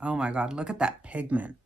Oh my God, look at that pigment.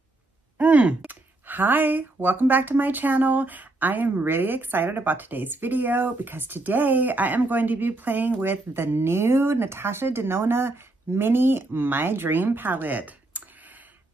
Mm. Hi, welcome back to my channel. I am really excited about today's video because today I am going to be playing with the new Natasha Denona Mini My Dream palette.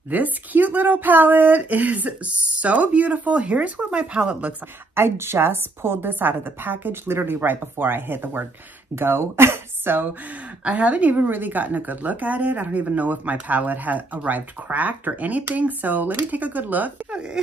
This cute little palette is so beautiful. Here's what my palette looks like. I just pulled this out of the package literally right before I hit the word go. so I haven't even really gotten a good look at it. I don't even know if my palette had arrived cracked or anything. So let me take a good look. Okay.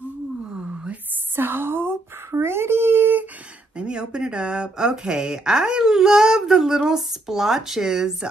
Ooh, it's so pretty. Let me open it up. Okay, I love the little splotches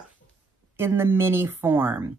in the mini form.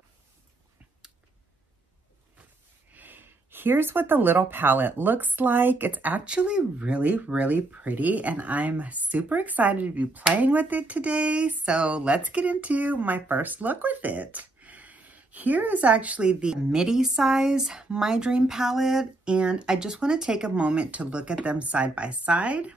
Here's what the little palette looks like. It's actually really, really pretty and I'm super excited to be playing with it today. So let's get into my first look with it. Here is actually the midi size My Dream palette and I just want to take a moment to look at them side by side.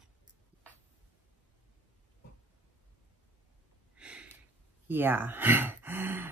Yeah.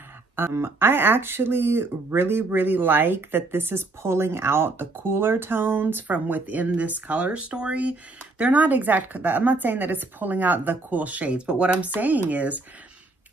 Um, I actually really, really like that this is pulling out the cooler tones from within this color story. They're not exact, I'm not saying that it's pulling out the cool shades, but what I'm saying is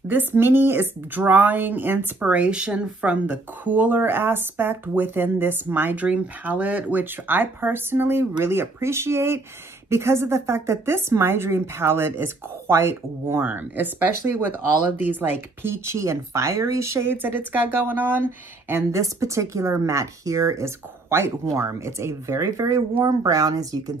this mini is drawing inspiration from the cooler aspect within this My Dream palette, which I personally really appreciate because of the fact that this My Dream palette is quite warm, especially with all of these like peachy and fiery shades that it's got going on. And this particular matte here is quite warm. It's a very, very warm brown, as you can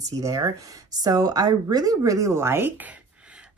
see there. So I really, really like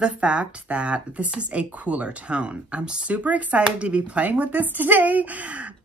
the fact that this is a cooler tone. I'm super excited to be playing with this today.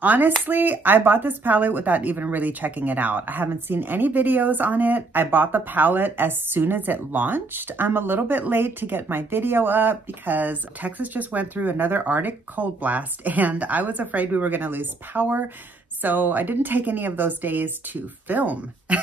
Honestly, I bought this palette without even really checking it out. I haven't seen any videos on it. I bought the palette as soon as it launched. I'm a little bit late to get my video up because Texas just went through another Arctic cold blast and I was afraid we were gonna lose power. So I didn't take any of those days to film.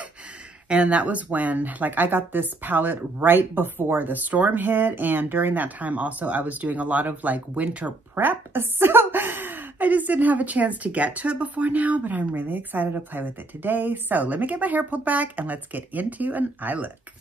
And that was when, like, I got this palette right before the storm hit. And during that time also, I was doing a lot of, like, winter prep. So I just didn't have a chance to get to it before now, but I'm really excited to play with it today. So let me get my hair pulled back and let's get into an eye look.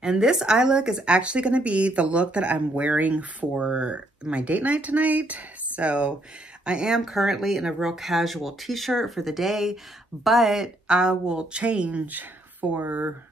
And this eye look is actually going to be the look that I'm wearing for my date night tonight. So I am currently in a real casual t-shirt for the day, but I will change for,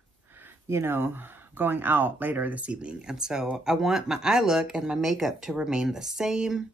you know, going out later this evening. And so I want my eye look and my makeup to remain the same.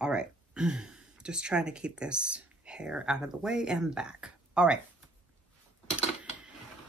All right, just trying to keep this hair out of the way and back. All right,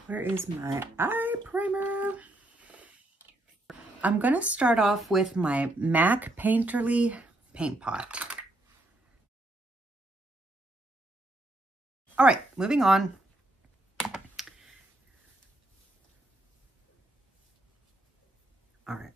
where is my eye primer? I'm gonna start off with my MAC Painterly Paint Pot. All right, moving on. All right.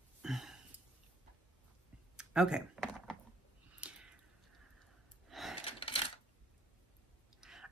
Okay.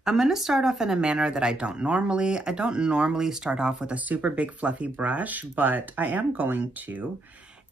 I'm going to start off in a manner that I don't normally. I don't normally start off with a super big fluffy brush, but I am going to.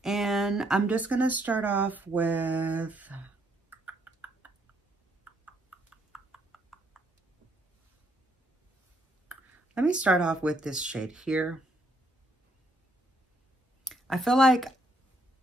And I'm just going to start off with Let me start off with this shade here. I feel like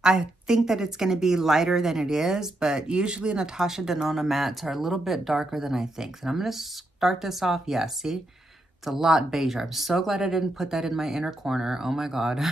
I think that it's going to be lighter than it is, but usually Natasha Denona mattes are a little bit darker than I think. And I'm going to start this off. Yeah, see? It's a lot beige. I'm so glad I didn't put that in my inner corner. Oh my God.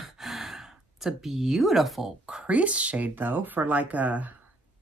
it's a beautiful crease shade though for like a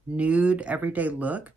nude everyday look.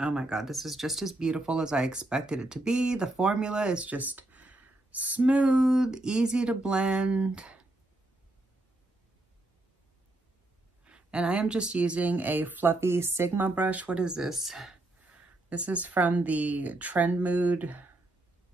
Oh my God, this is just as beautiful as I expected it to be. The formula is just smooth, easy to blend. And I am just using a fluffy Sigma brush. What is this? This is from the Trend Mood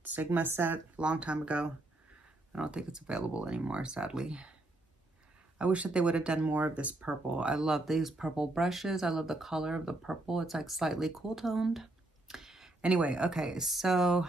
Sigma set a long time ago. I don't think it's available anymore, sadly. I wish that they would have done more of this purple. I love these purple brushes. I love the color of the purple. It's like slightly cool toned. Anyway, okay, so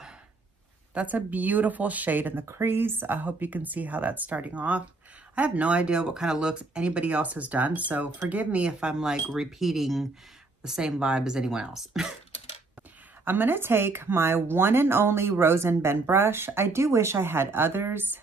that's a beautiful shade in the crease. I hope you can see how that's starting off. I have no idea what kind of looks anybody else has done. So forgive me if I'm like repeating the same vibe as anyone else. I'm to take my one and only Rose and brush. I do wish I had others.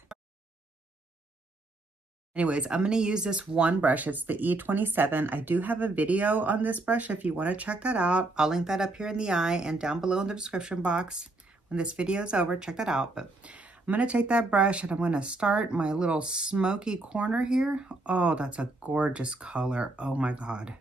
Anyways, I'm going to use this one brush. It's the E27. I do have a video on this brush if you want to check that out. I'll link that up here in the eye and down below in the description box. When this video is over, check that out. But I'm going to take that brush and I'm going to start my little smoky corner here. Oh, that's a gorgeous color. Oh my God.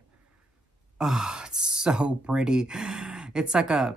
Oh, it's so pretty. It's like a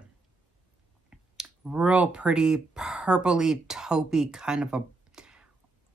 real pretty purpley taupey kind of a,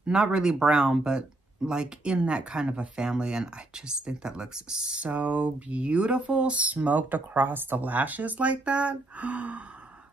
not really brown, but like in that kind of a family. And I just think that looks so beautiful, smoked across the lashes like that.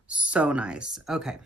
so nice. Okay.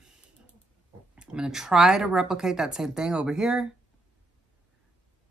I'm going to try to replicate that same thing over here.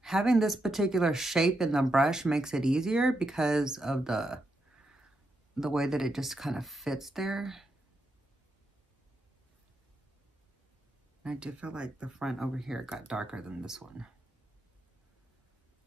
Having this particular shape in the brush makes it easier because of the, the way that it just kind of fits there. I do feel like the front over here got darker than this one.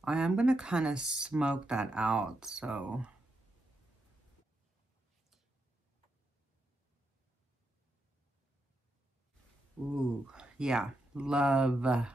I am going to kind of smoke that out, so... Ooh, yeah, love.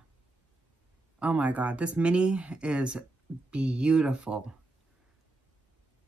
Oh my God, this mini is beautiful.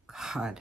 God,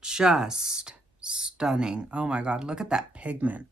just stunning. Oh my God, look at that pigment.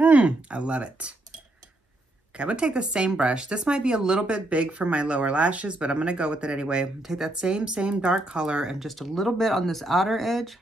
Mmm, I love it. Okay, I'm to take the same brush. This might be a little bit big for my lower lashes, but I'm to go with it anyway. Take that same, same dark color and just a little bit on this outer edge.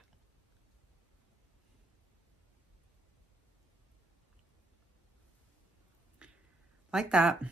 Like that.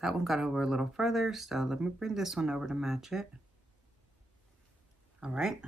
That one got over a little further, so let me bring this one over to match it. All right.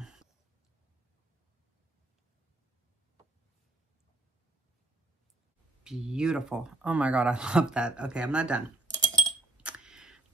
Beautiful. Oh my God, I love that. Okay, I'm not done.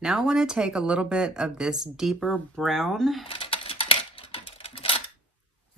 Now I want to take a little bit of this deeper brown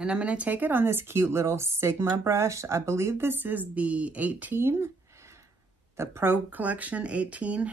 and I'm going to take it on this cute little Sigma brush. I believe this is the 18, the Pro Collection 18.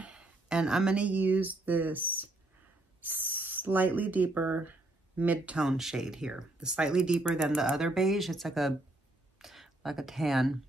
And I'm going to use this slightly deeper mid-tone shade here. The slightly deeper than the other beige. It's like a, like a tan.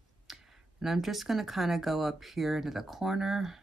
And I'm just going to kind of go up here into the corner.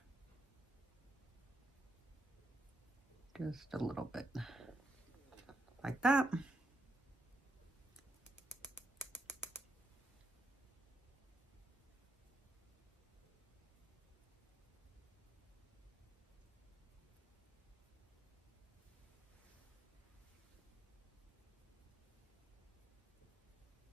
Just a little bit. Like that.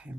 Okay.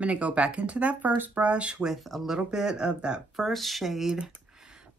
I'm going to go back into that first brush with a little bit of that first shade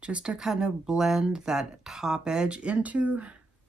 just to kind of blend that top edge into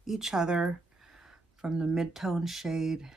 each other from the mid-tone shade.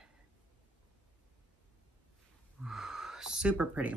Super pretty.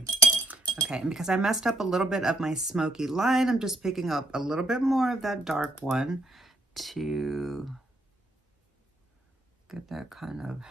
Okay, and because I messed up a little bit of my smoky line, I'm just picking up a little bit more of that dark one to get that kind of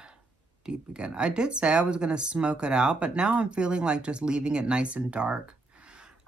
deep again. I did say I was going to smoke it out, but now I'm feeling like just leaving it nice and dark.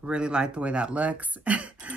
I really like the way that looks.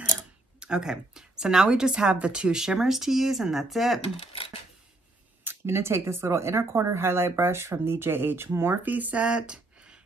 okay, so now we just have the two shimmers to use and that's it. I'm going to take this little inner corner highlight brush from the JH Morphe set.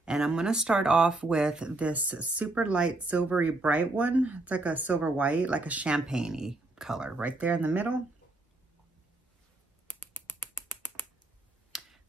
And I'm going to start off with this super light silvery bright one. It's like a silver white, like a champagne color right there in the middle.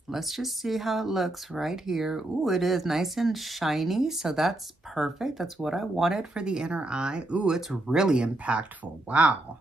Let's just see how it looks right here. Ooh, it is nice and shiny, so that's perfect. That's what I wanted for the inner eye. Ooh, it's really impactful. Wow.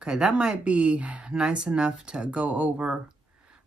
Okay, that might be nice enough to go over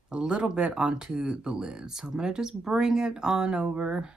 a little bit onto the lid. So I'm going to just bring it on over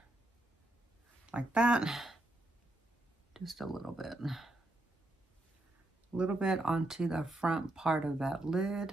like that. Just a little bit. A little bit onto the front part of that lid.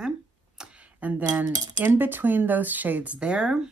okay? And then in between those shades there,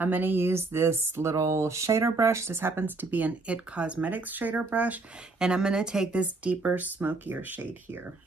I'm going to use this little shader brush. This happens to be an IT Cosmetics shader brush. And I'm going to take this deeper, smokier shade here.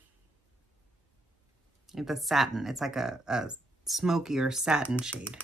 The satin. It's like a, a smokier satin shade.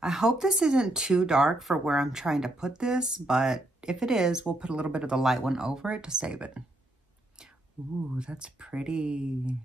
I hope this isn't too dark for where I'm trying to put this, but if it is, we'll put a little bit of the light one over it to save it. Ooh, that's pretty.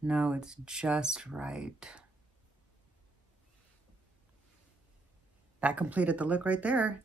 No, it's just right. That completed the look right there.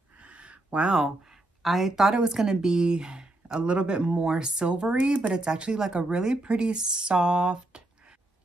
Wow. I thought it was going to be a little bit more silvery, but it's actually like a really pretty soft,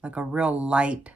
like a real light,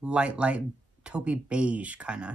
light, light taupey beige kind of.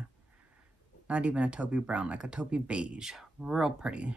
Not even a taupey brown, like a taupey beige. Real pretty.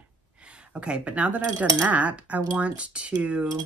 Okay, but now that I've done that, I want to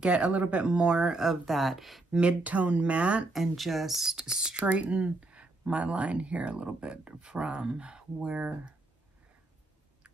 get a little bit more of that mid-tone matte and just straighten my line here a little bit from where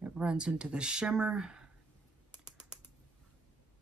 it runs into the shimmer.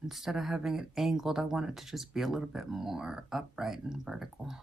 Instead of having it angled, I want it to just be a little bit more upright and vertical.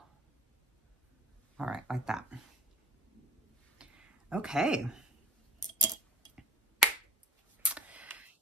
All right, like that. Okay.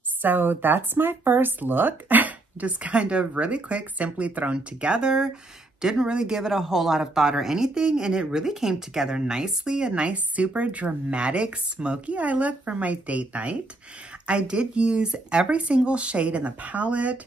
So that's my first look. just kind of really quick, simply thrown together. Didn't really give it a whole lot of thought or anything, and it really came together nicely. A nice, super dramatic, smoky eye look for my date night. I did use every single shade in the palette,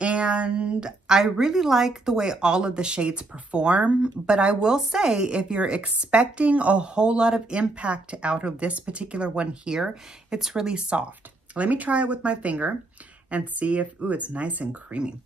and I really like the way all of the shades perform, but I will say if you're expecting a whole lot of impact out of this particular one here, it's really soft. Let me try it with my finger and see if, ooh, it's nice and creamy.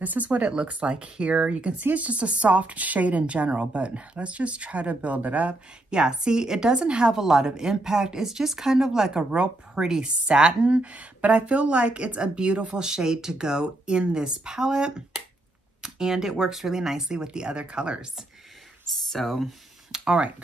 This is what it looks like here. You can see it's just a soft shade in general, but let's just try to build it up. Yeah, see, it doesn't have a lot of impact. It's just kind of like a real pretty satin, but I feel like it's a beautiful shade to go in this palette, and it works really nicely with the other colors. So, all right.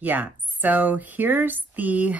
Yeah, so here's the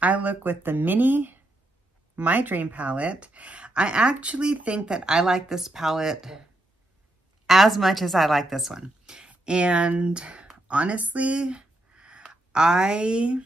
eye look with the mini My Dream palette. I actually think that I like this palette as much as I like this one. And honestly, I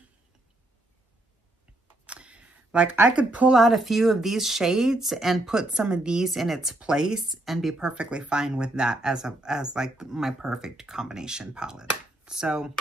like I could pull out a few of these shades and put some of these in its place and be perfectly fine with that as a as like my perfect combination palette. So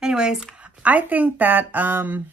anyways, I think that um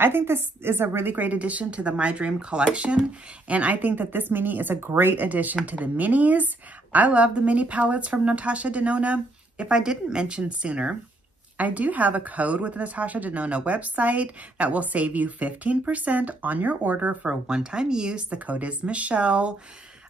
I think this is a really great addition to the My Dream collection. And I think that this mini is a great addition to the minis. I love the mini palettes from Natasha Denona. If I didn't mention sooner, I do have a code with the Natasha Denona website that will save you 15% on your order for one-time use. The code is Michelle.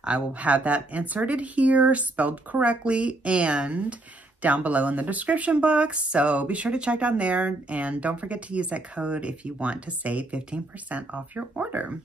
I will have that inserted here, spelled correctly, and down below in the description box. So be sure to check down there and don't forget to use that code if you want to save 15% off your order.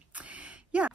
Yeah.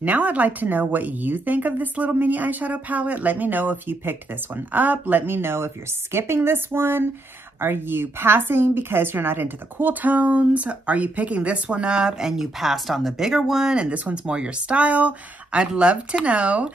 Now I'd like to know what you think of this little mini eyeshadow palette. Let me know if you picked this one up. Let me know if you're skipping this one. Are you passing because you're not into the cool tones? Are you picking this one up and you passed on the bigger one and this one's more your style? I'd love to know.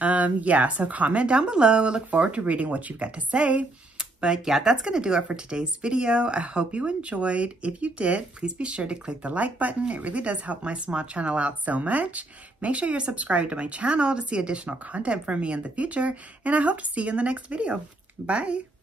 Um, yeah, so comment down below. I look forward to reading what you've got to say. But yeah, that's going to do it for today's video. I hope you enjoyed. If you did, please be sure to click the like button. It really does help my small channel out so much. Make sure you're subscribed to my channel to see additional content from me in the future. And I hope to see you in the next video. Bye.